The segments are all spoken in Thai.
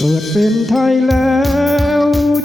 เกิดเป็นไทยแล้ว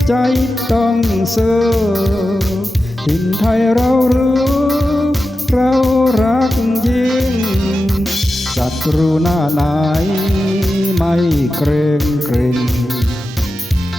ใจต้องเสือถิ่นไทยเรารู้เรารักยิ่งศัตรูหน้าไหนไม่เกรงเกรง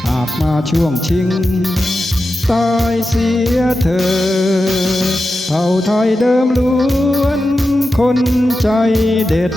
หากมาช่วงชิง ตายเสียเธอเผ่าไทยเดิมล้วนคนใจเด็ด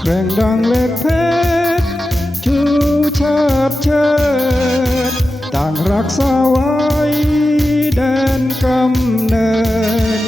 แกร่งดังเล็กเพช ชาติเชิด ต่างรักษาไว้แดนกำเนิด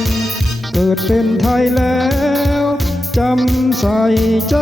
เกิดเป็นไทยแล้วจำใส่ใจ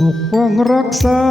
ปกป้องรักษา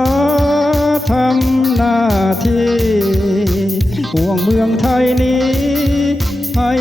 ทำหน้าที่ห่วงเมืองไทยนี้ ให้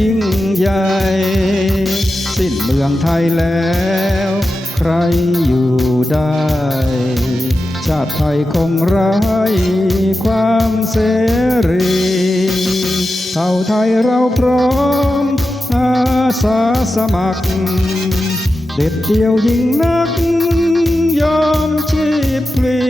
ยิ่งใหญ่ สิ้นเมืองไทยแล้ว ใครอยู่ได้ ชาติไทยคงไร้ความเสรีเท่าไทยเราพร้อมอาสาสมัคร เด็ดเดียวยิ่งนัก ยอมชีพพลี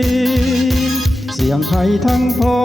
เสียงไทยทั้งพ้อ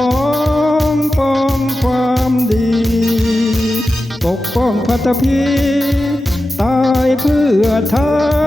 งป้องความดี ปกป้องพัตพีตายเพื่อไทย